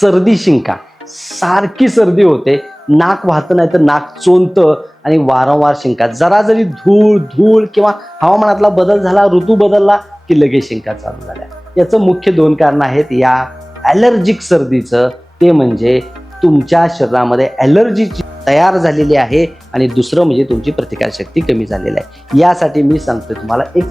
सर्दी शिंका. सारखी सर्दी होते. नाक वाहतं नाही तर नाक चोंदतं आणि वारंवार शिंका. जरा जरी धूळ धूळ किंवा हवामानातला बदल झाला ऋतू बदलला की लगेच शिंका चालू झाल्या. याचं मुख्य दोन कारण आहेत. या ॲलर्जिक सर्दीचं. ते म्हणजे तुमच्या शरीरामध्ये ॲलर्जीची तयार झालेली आहे आणि दुसरं म्हणजे तुमची प्रतिकारशक्ती कमी झालेली आहे. यासाठी मी सांगतो तुम्हाला एक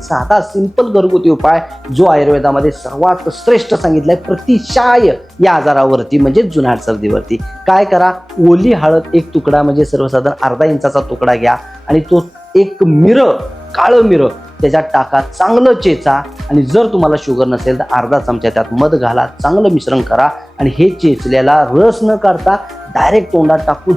साधा सिंपल घरगुती उपाय जो आयुर्वेदामध्ये सर्वात श्रेष्ठ सांगितलाय प्रतिशाय या आजारावरती म्हणजे जुनाट सर्दीवरती काय करा ओली हळद एक तुकडा म्हणजे सर्वसाधारण अर्धा इंचाचा तुकडा घ्या आणि तो एक मिरं काळं मिरं त्याच्यात टाका चांगलं चेचा. आणि जर तुम्हाला शुगर नसेल तर अर्धा चमचा त्यात मध घाला चांगलं मिश्रण करा आणि हे चेचल्याला रस न काढता डायरेक्ट तोंडात टाकून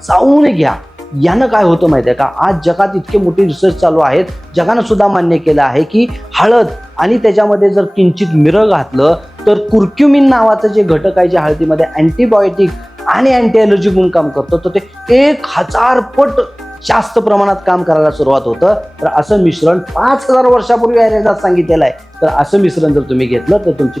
चावून घ्या. यानं काय होतं माहिती आहे का? आज जगात इतके मोठे रिसर्च चालू आहेत. जगानं सुद्धा मान्य केलं आहे की हळद आणि त्याच्यामध्ये जर किंचित मिरं घातलं तर कुर्क्युमिन नावाचं जे घटक आहे जे हळदीमध्ये अँटीबायोटिक आणि अँटी ॲलर्जी म्हणून काम करतो तर ते एक हजार पट जास्त प्रमाणात काम करायला सुरुवात होतं. तर असं मिश्रण पाच हजार वर्षापूर्वी आयुर्वेदात सांगितलेलं आहे. तर असं मिश्रण जर तुम्ही घेतलं तर तुमची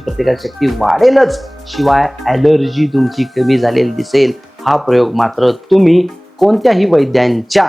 प्रतिकारशक्ती वाढेलच. शिवाय ॲलर्जी तुमची कमी झालेली दिसेल. हा प्रयोग मात्र तुम्ही कोणत्याही वैद्यांच्या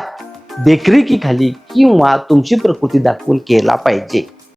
देखरेखीखाली किंवा तुमची प्रकृती दाखवून केला पाहिजे.